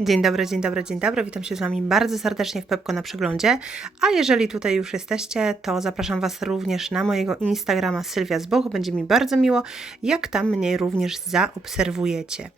Dzień dobry, dzień dobry, dzień dobry. Witam się z Wami bardzo serdecznie w Pepko na przeglądzie. A jeżeli tutaj już jesteście, to zapraszam Was również na mojego Instagrama Sylwia Zboch. Będzie mi bardzo miło, jak tam mnie również zaobserwujecie.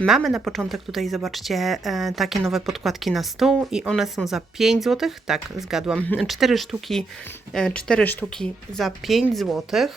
Mamy na początek tutaj, zobaczcie, e, takie nowe podkładki na stół i one są za 5 zł. Tak, zgadłam. 4 sztuki, e, 4 sztuki za 5 zł.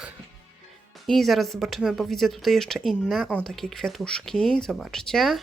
I zaraz zobaczymy, bo widzę tutaj jeszcze inne. O, takie kwiatuszki, zobaczcie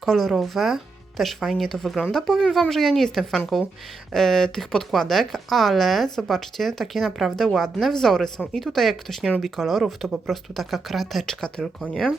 kolorowe. Też fajnie to wygląda. Powiem Wam, że ja nie jestem fanką e, tych podkładek, ale zobaczcie, takie naprawdę ładne wzory są. I tutaj, jak ktoś nie lubi kolorów, to po prostu taka krateczka tylko, nie?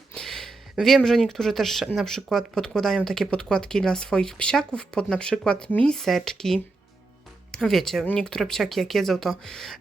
Wiem, że niektórzy też na przykład podkładają takie podkładki dla swoich psiaków pod na przykład miseczki. Wiecie, niektóre psiaki jak jedzą, to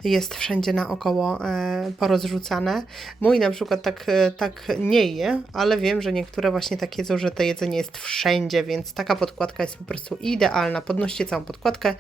jest wszędzie naokoło e, porozrzucane. Mój na przykład tak, e, tak nie je, ale wiem, że niektóre właśnie tak jedzą, że to jedzenie jest wszędzie, więc taka podkładka jest po prostu idealna. Podnoście całą podkładkę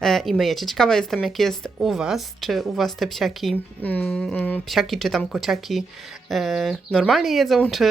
e, i myjecie. Ciekawa jestem, jak jest u Was, czy u Was te psiaki, mm, psiaki czy tam kociaki e, normalnie jedzą, czy,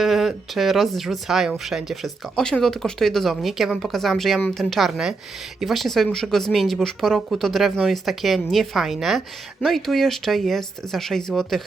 czy rozrzucają wszędzie wszystko. 8 zł kosztuje dozownik. Ja Wam pokazałam, że ja mam ten czarny i właśnie sobie muszę go zmienić, bo już po roku to drewno jest takie niefajne. No i tu jeszcze jest za 6 zł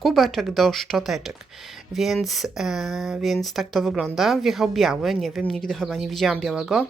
kubeczek do szczoteczek. Więc, e, więc tak to wygląda. Wjechał biały, nie wiem, nigdy chyba nie widziałam białego.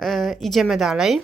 E, idziemy dalej.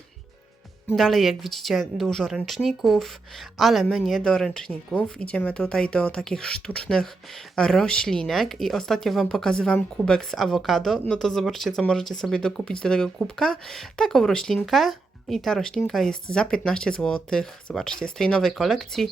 Dalej, jak widzicie, dużo ręczników, ale my nie do ręczników. Idziemy tutaj do takich sztucznych roślinek i ostatnio Wam pokazywałam kubek z awokado. No to zobaczcie, co możecie sobie dokupić do tego kubka. Taką roślinkę i ta roślinka jest za 15 zł. Zobaczcie, z tej nowej kolekcji.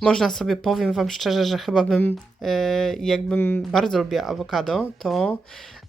Można sobie, powiem Wam szczerze, że chyba bym, e, jakbym bardzo lubiła awokado, to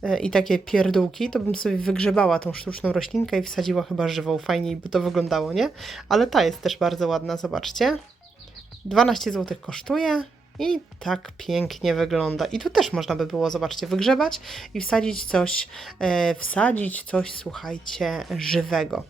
e, i takie pierdółki, to bym sobie wygrzebała tą sztuczną roślinkę i wsadziła chyba żywą. Fajniej by to wyglądało, nie? Ale ta jest też bardzo ładna, zobaczcie. 12 zł kosztuje. I tak pięknie wygląda. I tu też można by było, zobaczcie, wygrzebać i wsadzić coś, e, wsadzić coś, słuchajcie, żywego.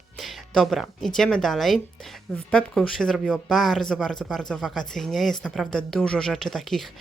Dobra, idziemy dalej. W Pepko już się zrobiło bardzo, bardzo, bardzo wakacyjnie. Jest naprawdę dużo rzeczy takich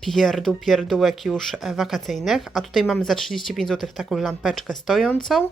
pierdół, pierdółek już e, wakacyjnych. A tutaj mamy za 35 zł taką lampeczkę stojącą.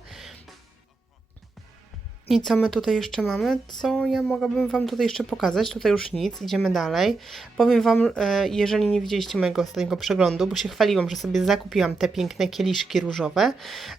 I co my tutaj jeszcze mamy? Co ja mogłabym Wam tutaj jeszcze pokazać? Tutaj już nic, idziemy dalej. Powiem Wam, e, jeżeli nie widzieliście mojego ostatniego przeglądu, bo się chwaliłam, że sobie zakupiłam te piękne kieliszki różowe.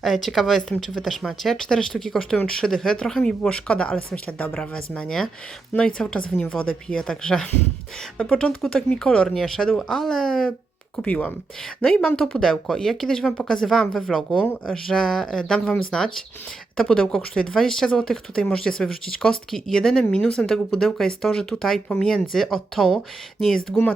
E, ciekawa jestem, czy Wy też macie. Cztery sztuki kosztują trzy dychy. Trochę mi było szkoda, ale sobie myślę, dobra, wezmę, nie? No i cały czas w nim wodę piję, także na początku tak mi kolor nie szedł, ale kupiłam. No i mam to pudełko. I ja kiedyś Wam pokazywałam we vlogu, że e, dam Wam znać. To pudełko kosztuje 20 zł. Tutaj możecie sobie wrzucić kostki. Jedynym minusem tego pudełka jest to, że tutaj pomiędzy, o to, nie jest guma,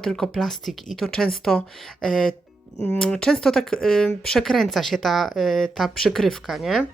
tylko plastik. I to często... E, mm, często tak e, przekręca się ta, ta przykrywka, nie?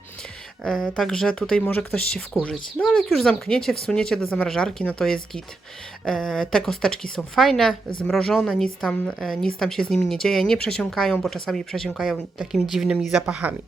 E, Także tutaj może ktoś się wkurzyć. No ale jak już zamkniecie, wsuniecie do zamrażarki, no to jest git. E, Te kosteczki są fajne, zmrożone, nic tam, e, nic tam się z nimi nie dzieje, nie przesiąkają, bo czasami przesiąkają takimi dziwnymi zapachami.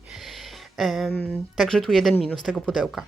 Także tu jeden minus tego pudełka.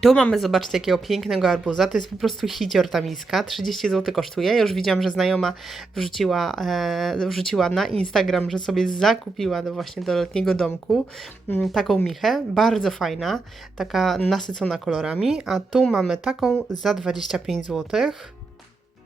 Tu mamy, zobaczcie, jakiego pięknego arbuza. To jest po prostu hicior tamiska. 30 zł kosztuje. Ja już widziałam, że znajoma wrzuciła, e, wrzuciła na Instagram, że sobie zakupiła do właśnie do letniego domku mm, taką michę. Bardzo fajna, taka nasycona kolorami. A tu mamy taką za 25 zł.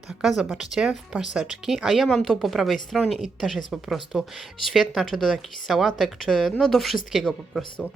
Taka, zobaczcie, w paseczki. A ja mam tą po prawej stronie i też jest po prostu świetna, czy do jakichś sałatek, czy no do wszystkiego po prostu.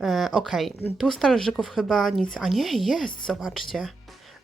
E, ok, tu z talerzyków chyba nic. A nie, jest, zobaczcie.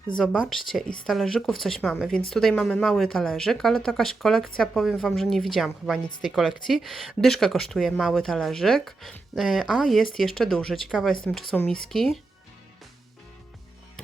Zobaczcie, i z talerzyków coś mamy, więc tutaj mamy mały talerzyk, ale to jakaś kolekcja, powiem Wam, że nie widziałam chyba nic z tej kolekcji. Dyszka kosztuje mały talerzyk, e, a jest jeszcze duży. Ciekawa jestem, czy są miski.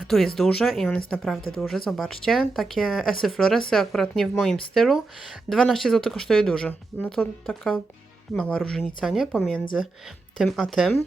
Tu jest duży i on jest naprawdę duży, zobaczcie. Takie esy floresy, akurat nie w moim stylu. 12 zł kosztuje duży. No to taka mała różnica, nie? Pomiędzy tym a tym.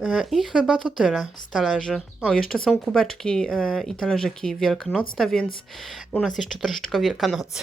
E, I chyba to tyle z talerzy. O, jeszcze są kubeczki e, i talerzyki wielkanocne, więc u nas jeszcze troszeczkę Wielkanoc.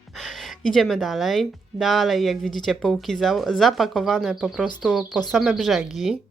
Idziemy dalej. Dalej, jak widzicie, półki za zapakowane po prostu po same brzegi.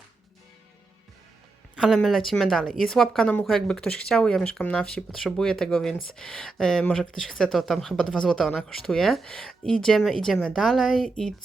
Ale my lecimy dalej. Jest łapka na muchę, jakby ktoś chciał. Ja mieszkam na wsi, potrzebuję tego, więc e, może ktoś chce, to tam chyba 2 zł ona kosztuje. Idziemy, idziemy dalej i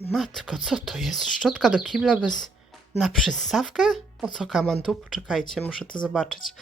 Matko, co to jest? Szczotka do kibla bez... Na przystawkę? O co kaman tu? Poczekajcie, muszę to zobaczyć.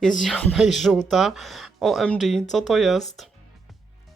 Jest zielona i żółta. OMG, co to jest?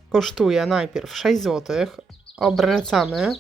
Kosztuje najpierw 6 zł. Obracamy.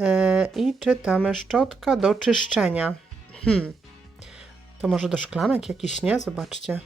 E, I czytamy szczotka do czyszczenia. Hmm. To może do szklanek jakiś, nie? Zobaczcie.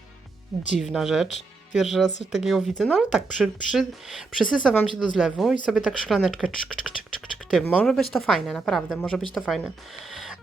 Dziwna rzecz. Pierwszy raz coś takiego widzę. No ale tak, przy, przy, przysysa wam się do zlewu i sobie tak szklaneczkę czk, czk, czk, czk, czk, tym. Może być to fajne, naprawdę, może być to fajne.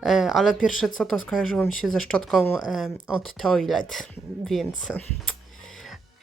E, ale pierwsze co to skojarzyło mi się ze szczotką e, od Toilet, więc,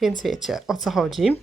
więc wiecie o co chodzi.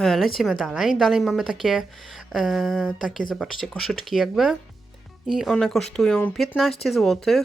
E, lecimy dalej. Dalej mamy takie, takie, zobaczcie, koszyczki jakby. I one kosztują 15 zł.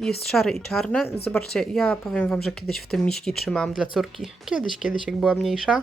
Jest szary i czarne. Zobaczcie, ja powiem Wam, że kiedyś w tym miśki trzymałam dla córki. Kiedyś, kiedyś, jak była mniejsza.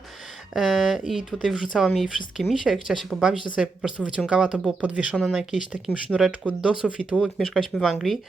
E, I tutaj wrzucałam jej wszystkie misie. Jak chciała się pobawić, to sobie po prostu wyciągała. To było podwieszone na jakimś takim sznureczku do sufitu, jak mieszkaliśmy w Anglii.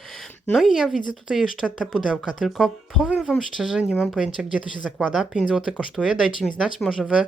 No i ja widzę tutaj jeszcze te pudełka. Tylko powiem Wam szczerze, nie mam pojęcia, gdzie to się zakłada. 5 zł kosztuje. Dajcie mi znać, może Wy,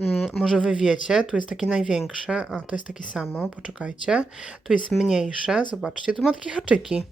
mm, może wy wiecie. Tu jest takie największe. A, to jest takie samo. Poczekajcie. Tu jest mniejsze. Zobaczcie, tu ma takie haczyki.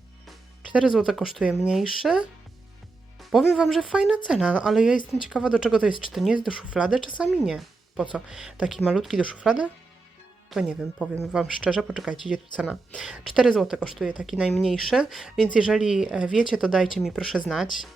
4 zł kosztuje mniejszy. Powiem Wam, że fajna cena, no, ale ja jestem ciekawa, do czego to jest. Czy to nie jest do szuflady? Czasami nie. Po co? Taki malutki do szuflady? To nie wiem, powiem Wam szczerze. Poczekajcie, gdzie tu cena? 4 zł kosztuje taki najmniejszy, więc jeżeli e, wiecie, to dajcie mi proszę znać.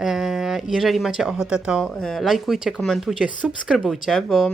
E, Jeżeli macie ochotę, to e, lajkujcie, komentujcie, subskrybujcie, bo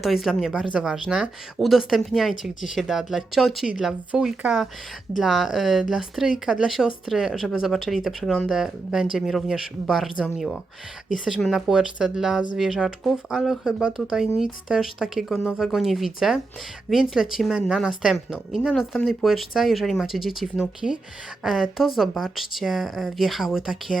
to jest dla mnie bardzo ważne. Udostępniajcie, gdzie się da, dla cioci, dla wujka, dla, y, dla stryjka, dla siostry, żeby zobaczyli te przeglądy. Będzie mi również bardzo miło. Jesteśmy na półeczce dla zwierzaczków, ale chyba tutaj nic też takiego nowego nie widzę, więc lecimy na następną. I na następnej półeczce, jeżeli macie dzieci, wnuki, e, to zobaczcie, e, wjechały takie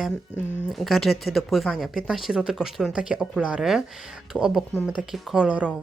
mm, gadżety do pływania. 15 zł kosztują takie okulary. Tu obok mamy takie kolorowe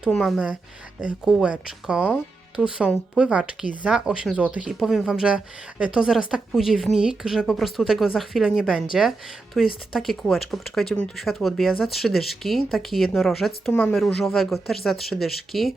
tu mamy y, kółeczko, tu są pływaczki za 8 zł i powiem Wam, że y, to zaraz tak pójdzie w mig, że po prostu tego za chwilę nie będzie. Tu jest takie kółeczko, poczekajcie, mi tu światło odbija, za trzy dyszki, taki jednorożec. Tu mamy różowego też za trzy dyszki.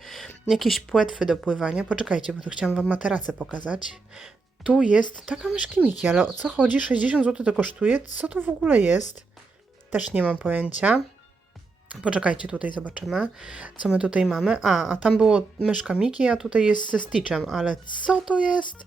Jakieś płetwy do pływania. Poczekajcie, bo tu chciałam Wam materacę pokazać. Tu jest taka myszki ale o co chodzi? 60 zł to kosztuje? Co to w ogóle jest? Też nie mam pojęcia. Poczekajcie, tutaj zobaczymy, co my tutaj mamy. A, a tam było myszka Miki, a tutaj jest ze Stitchem, ale co to jest?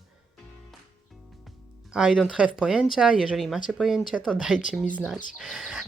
I don't have pojęcia. Jeżeli macie pojęcie, to dajcie mi znać.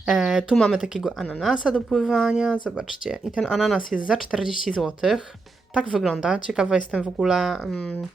E, tu mamy takiego ananasa do pływania. Zobaczcie. I ten ananas jest za 40 zł. Tak wygląda. Ciekawa jestem w ogóle, mm,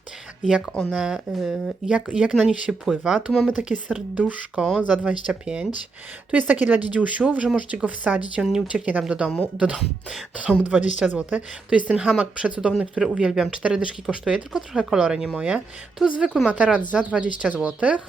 jak one, y, jak, jak na nich się pływa. Tu mamy takie serduszko za 25. Tu jest takie dla dziedziusiów, że możecie go wsadzić i on nie ucieknie tam do domu. Do domu, do domu 20 zł. Tu jest ten hamak przecudowny, który uwielbiam. Cztery dyszki kosztuje, tylko trochę kolory nie moje. Tu zwykły materac za 20 zł.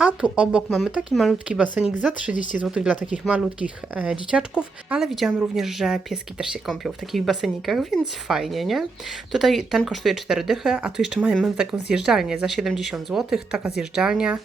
A tu obok mamy taki malutki basenik za 30 zł dla takich malutkich e, dzieciaczków, ale widziałam również, że pieski też się kąpią w takich basenikach, więc fajnie, nie? Tutaj ten kosztuje 4 dychy, a tu jeszcze mamy taką zjeżdżalnię za 70 zł, taka zjeżdżalnia.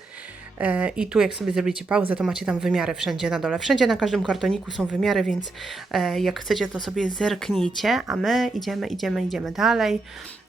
E, I tu jak sobie zrobicie pauzę, to macie tam wymiary wszędzie na dole. Wszędzie na każdym kartoniku są wymiary, więc e, jak chcecie, to sobie zerknijcie, a my idziemy, idziemy, idziemy dalej.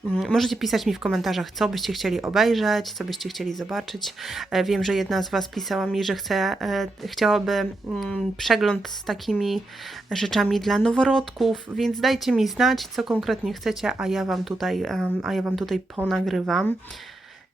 Mm, możecie pisać mi w komentarzach, co byście chcieli obejrzeć, co byście chcieli zobaczyć. E, wiem, że jedna z Was pisała mi, że chce, chciałaby mm, przegląd z takimi rzeczami dla noworodków, więc dajcie mi znać, co konkretnie chcecie, a ja Wam tutaj, a ja Wam tutaj ponagrywam.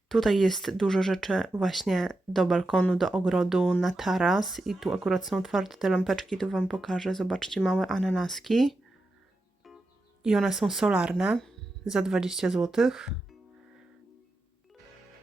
Tutaj jest dużo rzeczy właśnie do balkonu, do ogrodu, na taras i tu akurat są otwarte te lampeczki, tu Wam pokażę. Zobaczcie, małe ananaski. I one są solarne za 20 zł.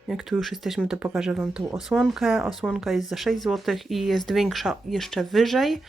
Jak tu już jesteśmy, to pokażę Wam tą osłonkę. Osłonka jest za 6 zł i jest większa jeszcze wyżej.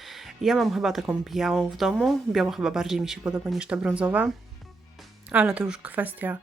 Ja mam chyba taką białą w domu. Biała chyba bardziej mi się podoba niż ta brązowa ale to już kwestia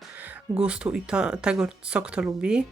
gustu i to, tego, co kto lubi.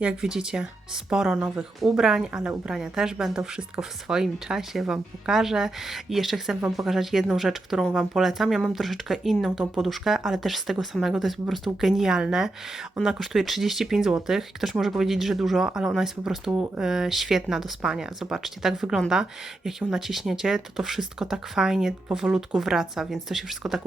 Jak widzicie, sporo nowych ubrań, ale ubrania też będą, wszystko w swoim czasie Wam pokażę. I jeszcze chcę Wam pokazać jedną rzecz, którą Wam polecam. Ja mam troszeczkę inną tą poduszkę, ale też z tego samego, to jest po prostu genialne. Ona kosztuje 35 zł. Ktoś może powiedzieć, że dużo, ale ona jest po prostu e, świetna do spania. Zobaczcie, tak wygląda. Jak ją naciśniecie, to to wszystko tak fajnie, powolutku wraca, więc to się wszystko tak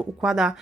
układa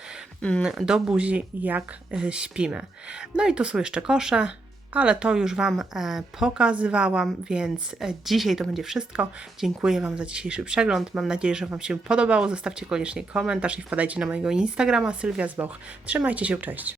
mm, do buzi, jak e, śpimy. No i tu są jeszcze kosze, ale to już Wam e, pokazywałam, więc e, dzisiaj to będzie wszystko. Dziękuję Wam za dzisiejszy przegląd. Mam nadzieję, że Wam się podobało. Zostawcie koniecznie komentarz i wpadajcie na mojego Instagrama Sylwia Zboch. Trzymajcie się, cześć!